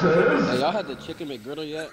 Thomases. Hey, y'all had the chicken McGriddle yet?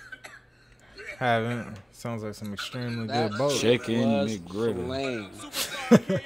Haven't. Sounds like some extremely That good boat. Chicken McGriddle.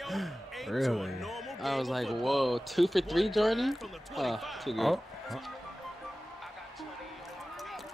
Really? I was like, whoa, two for three, Jordan? Oh, too good. Oh.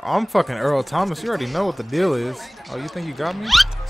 I'm fucking Earl Thomas. You already know what the deal is. Oh, you think you got me?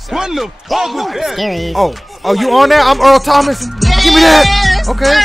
What the fuck was that? Oh, oh, you on that? I'm Earl Thomas. Give me that. Okay.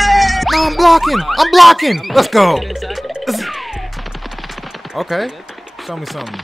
No, I'm blocking. I'm blocking. Let's go. Okay. Show me something.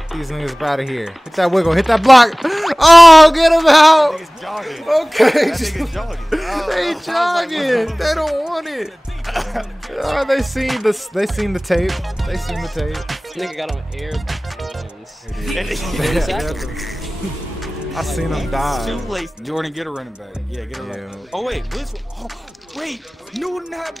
These niggas out of here. Hit that wiggle. Hit that block. Oh, get him out. Jogging. Okay. That jogging. Oh, They I like, jogging. They don't want it. Oh, they seen the they seen the tape. They seen the tape. Nigga got on air. I seen them die. Shoelace. Jordan, get a running back. Yeah, get a running back. Oh, wait. Blitz. Oh, wait. Newton had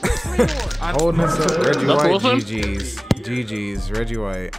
Blitz anymore. Holding us up. Reggie White. Wilson? GG's. GG's. Reggie White.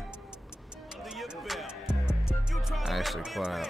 I actually clap.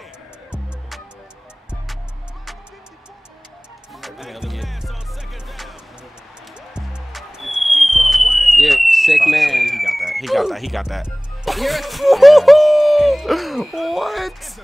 A sick oh, man. He got that. He got that. He got that. what?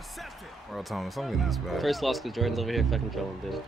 Earl Thomas, I'm getting this back. First loss because Jordan's over here fucking trolling, dude.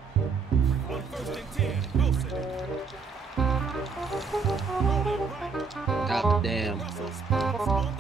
God damn.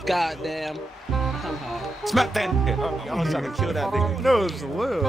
God damn. I'm hot. Smack that nigga. I was trying to kill that nigga. No, it's Lil.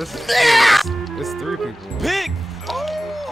It's, it's, it's three people. Pick.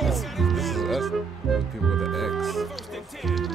This, this is us. The people with the X.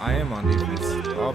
I am on defense. I'll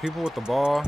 people with the ball.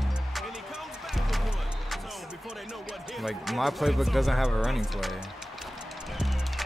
Like my playbook doesn't have a running play.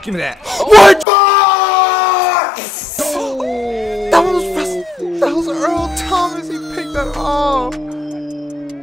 Give me that. Oh, what? That was that was Earl Thomas. He picked that off.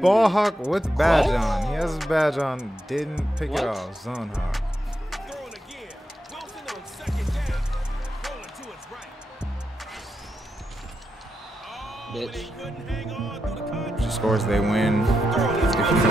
Ball hawk with badge on. He has his badge on. Didn't pick What? it off. Zone hawk. Bitch. If she scores, they win. If you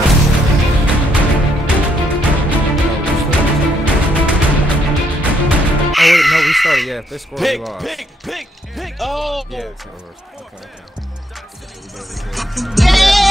Oh wait, no, we started. Yeah, if they score, we Pick. lost. Pick. Pick. Pick. Oh. Yeah, it's over. Okay, okay.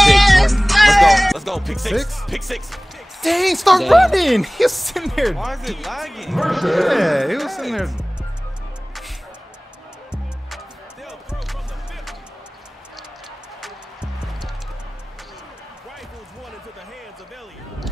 Pick. Jordan. Let's go. Let's go. Pick six. Six? Pick six. Dang, start Dang. running. He was sitting there. Why is it lagging? Yeah, he was sitting there.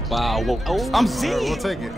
Wow. Whoa. Oh. I'm All right, seeing. we'll take it.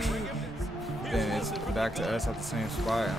Then it's back to us at the same spot.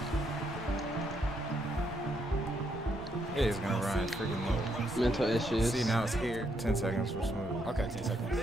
It is gonna run freaking low. Mental issues. See now it's here. Ten seconds for smooth. Okay, 10 seconds.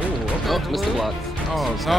Ooh, okay. Oh, Mr. Block. Oh no.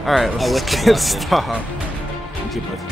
All right, let's whiffed the get block, stop. Keep pushing.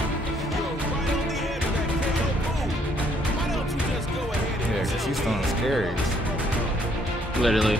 Yeah, because he's throwing scaries. Literally.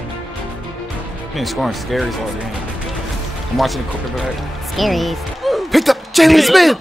Been scoring scaries all game. I'm watching the quarterback. Scaries. Picked up Jalen Smith.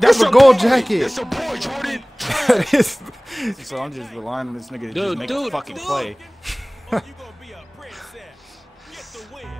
That's a gold boy. jacket. That's your boy, Jordan. So I'm just relying on this nigga to Dude, just make a fucking dude. play.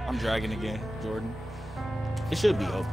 I'm dragging again, Jordan. It should be open.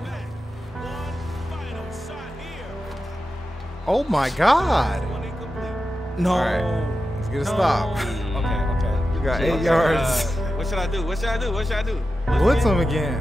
oh my God. No. All right, let's get a stop. Okay, okay. We got eight Okay, yards. uh, what should I do? What should I do? What should I do? Blitz him again.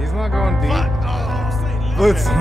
He's not going deep. Blitz him.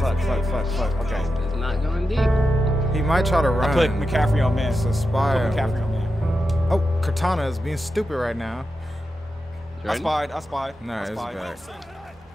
Fuck, fuck, fuck, fuck. Okay. It's not going deep. He might try to I run. put McCaffrey on man. It's a Put spy. McCaffrey on man. Oh, Katana is being stupid right now. I Jordan? spied. I spied. Nah, I it's spied. back.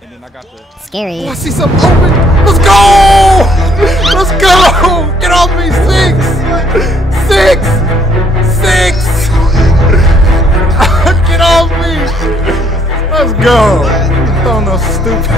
And then I got the. Scary. Oh, I see something open. Let's go! Let's go! Get off me, six! Six! Six! Get off me! Let's go! Oh no, stupid.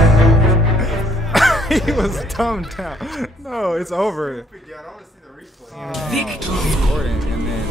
he was dumbed down. No, it's over. Recording, and then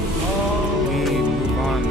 we move on.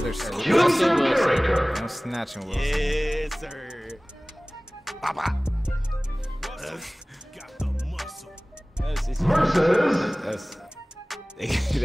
There's Russell Wilson. I'm snatching Wilson. Yes, sir. Papa. Versus.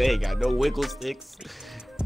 That's, they, they ain't got no wiggle sticks,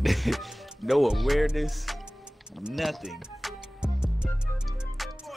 no awareness, nothing.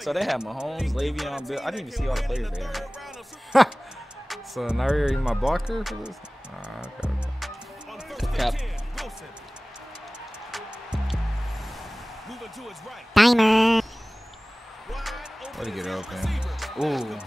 So they have Mahomes, Le'Veon, Bill. I didn't even see all the players they had. So Nari, are in my blocker for this? Ah, okay, okay. Cap. Timer. Way to get open. Ooh.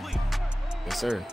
Yes, sir.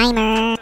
Timer.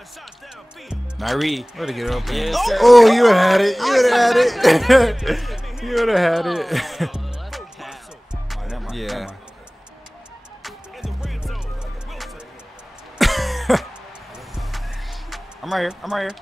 Nyree. Way to get open. Yes. Oh, you would have had it. You would have had it. you would have had it. Oh, Yeah. I'm right here. I'm right here.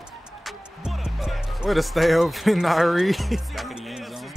Way to stay open, Nari. Back of the end zone.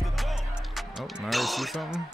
oh, Nari see something?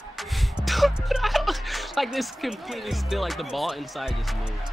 like this completely still like the ball inside just moves,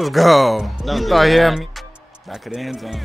Let's go. Don't You thought he had me. Back of the end zone.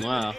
Wow.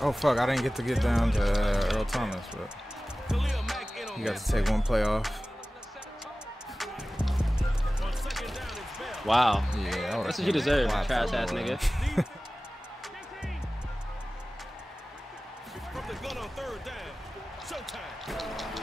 oh fuck! I didn't get to get down to uh, Earl Thomas, but you got to take one play off. Wow. Yeah, would've That's what you deserve, trash ass nigga.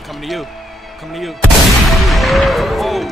Coming to you. Coming to you.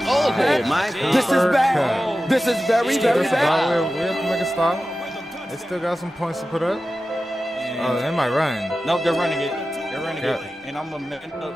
Oh my god. This is bad. This is very, very That's about where we have to make a stop. They still got some points to put up. Oh, they might run. Nope, they're running it. They're running Yeah. it. And I'm a man up.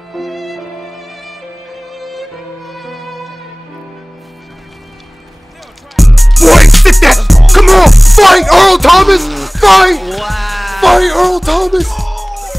Boy, sit that! Come on! Fight, Earl Thomas! Fight! Wow. Fight, Earl Thomas!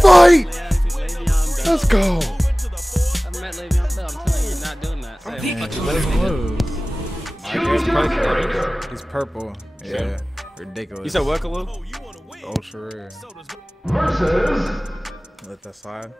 Fight! Let's go! I met Le'Veon Bell. I'm telling you, you're not doing that. Say, Man, fuck you, let him nigga. move. He's purple. He's. Yeah, ridiculous. You said what, Khalil? ultra rare. Let that slide.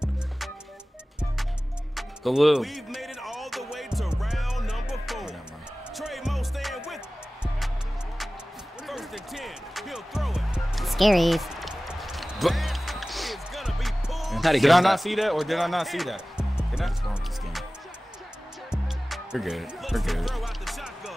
Khalil. We've made it all the way to round number four. Oh, Trey Mo staying with. First and ten. He'll throw it. Scary. It's gonna be pulled. How'd he Did I not see that or did I not see that? Did I? What's wrong this game? We're good. We're good. throw out the shotgun.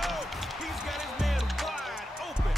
Oh, he's got his man wide open.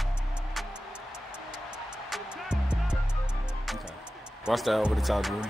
Okay. Watch that over the top, Drew.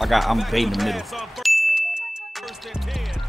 I got. I'm baiting the middle. Pass on first- First and ten.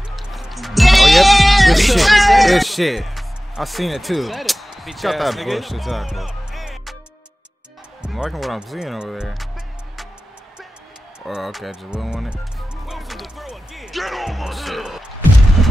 Oh, yep. Good shit. Good shit. I seen it too. Shut that Nigga. bullshit tackle. I'm liking what I'm seeing over there. Oh, okay, Jalil won it. Wilson to throw again.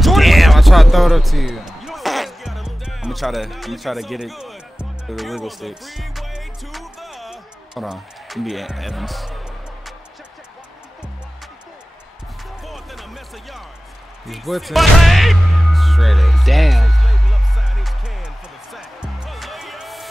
Damn, I tried to throw it up to you. You know what he's got him down. I'm gonna try to. I'm gonna try to get it to the wiggle sticks. Freeway to the Hold on. Give me Evans. fourth and a mess of yards. He's blitzing. Shredded. Damn.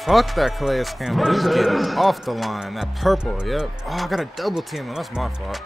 Fuck that Calais Campbell. He's getting off the line. That purple, yep. Oh, I got a double team him. That's my fault.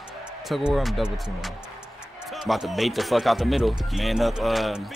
Took away, I'm double teaming. About to bait the fuck out the middle. Man up. Um.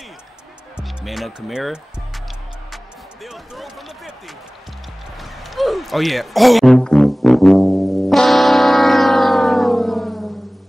Man up. Kamara. They'll throw from the 50. Oh, yeah. Oh!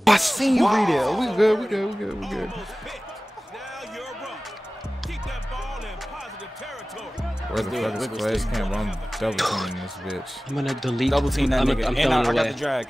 I seen you read it. We good, we good, we good, we good. Territory. Where the do it. fuck is Wiggle Calais stick. Campbell? I'm double teaming this bitch. I'm gonna delete. Double team that I'm, nigga. I'm and I, I got the drag.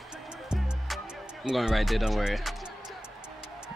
I'm going right there. Don't worry.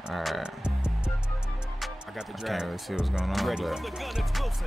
Alright. I got the I can't really see what's going on, Ready. but. The gun is Wilson.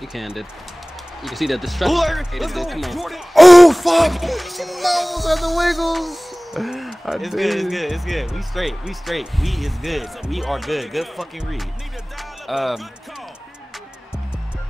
You can, dude. You can see that destruction. Let's go, Come on. Jordan. Oh, fuck! She almost had the wiggles! I It's did. good, it's good, it's good. We straight, we straight. We is good. We are good. Good fucking read. Need to dial up Um, the call.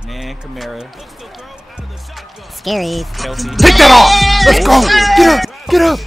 Man, Kamara, Looks to throw out of the shotgun. Scary. Kelce. Take that off! Let's go! Get up! Get up!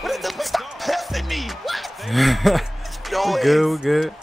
What is the, stop passing me. What? We good, we good.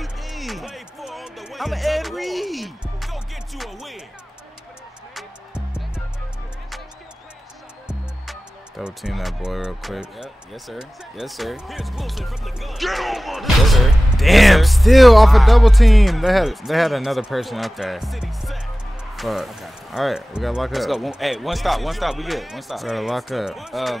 Double team that boy real quick. Yep. Yes, sir. Yes, sir. Here's Wilson from the gun. Yes, sir. Damn, Yes, sir. still off a double team. They had they had another person. Okay. City sack. Fuck. All right, we gotta lock Let's go. One, hey, one stop. One stop. We good. One stop. Gotta lock up. Um,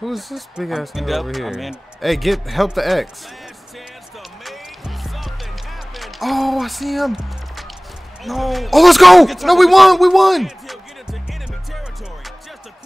Who's this big ass in nigga depth. over I'm here? in. Hey, get help the X. Last chance to make something happen. Oh, I see him. No. Oh, let's go. No, we won. We won.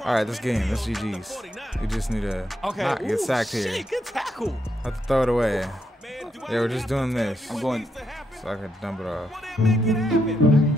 All right, this the game. This field. GG's. 49. We just need to Okay. not get Ooh, sacked shit, here. Good tackle. I have to throw it away. Man, Yeah, we're just doing this. I'm going- to happen? So I can dump it off. Whatever make it happen.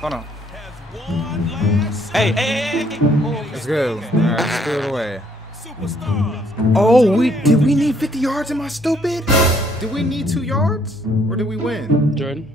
Hold on. has one last Hey, hey, hey, hey. Oh, okay. It's good. All right, just throw it away. Oh, we did we need 50 yards? Am I stupid? Did we need two yards, or did we win? Jordan.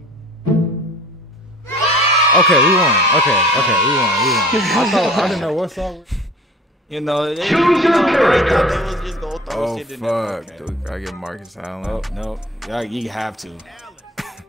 Okay, we won. Okay, okay, we won. We won. I thought I didn't know what song. You know, they, Choose your oh, I thought they was just gonna throw Oh shit in there. fuck! Okay. Dude, gotta get Marcus Allen. No, no. Yeah, you have to.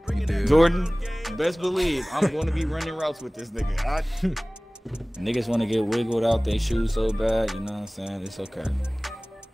We. Jordan, best believe I'm going to be running routes with this nigga. I... Niggas want to get wiggled out their shoes so bad, you know what I'm saying? It's okay.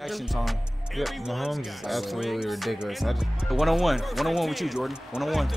Action time. Yeah, Mahomes is absolutely ridiculous. I just One on one. One on one with you, Jordan. One on one.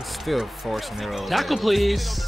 He's still forcing it over. Tackle, please.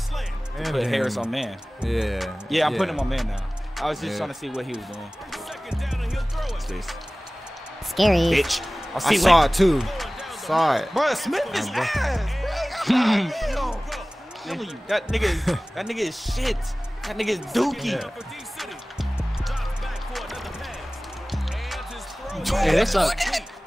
And Put him. Harris on man. Yeah. Yeah, I'm putting him on man now. I was just Yeah. trying to see what he was doing. Second down and he'll throw it. This Scary. bitch. I I see saw it too. Saw it. Bro, Smith is ass. Bro. You, that nigga, is- that nigga is shit. That nigga is dookie. Yeah. For D City. Drops back for another pass. Hands his throw. Hey, that's up.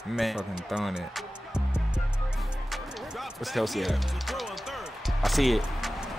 Man, fucking throwing it. Drops What's back Kelce at? to throw on third. I see it.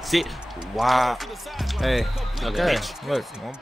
See it. Wow. To the sideline. Hey, okay. Look. one-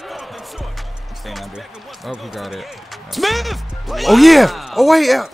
Nothing short. I'm staying under. Oh, we got it. Smith. Oh yeah. Oh wait. Yeah.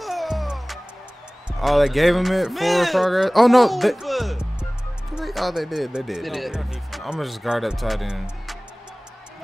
Oh, they gave him it for progress. Oh no. Oh, they, they- oh, they did. They did. They did. I'm gonna just guard up tight end.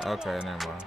Okay, never mind.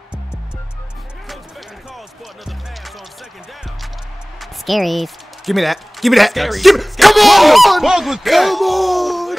Coach Beckman calls for another pass on second down. Scaries. Give me that. Give me that. Scary. Give me. Come on. Come on.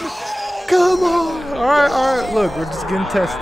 Come on. All right. All right. Look, we're just getting tested.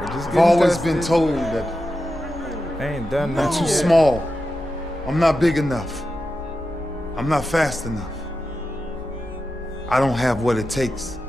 We're just I've always tested. been told that They ain't done I'm too yet. small. I'm not big enough. I'm not fast enough. I don't have what it takes.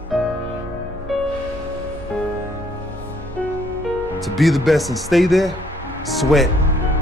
To be the best and stay there, sweat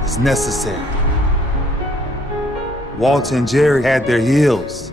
is necessary. Walter and Jerry had their heels,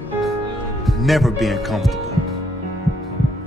never being comfortable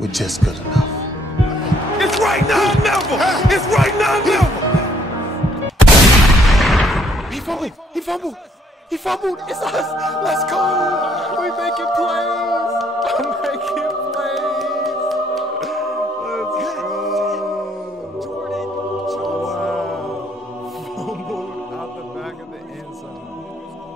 with just good enough. It's right now, never. It's right now, never. He fumbled. He fumbled. He fumbled. It's us. Let's go. We make it I'm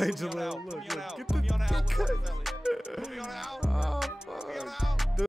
This? Look, look. Get the, get cut.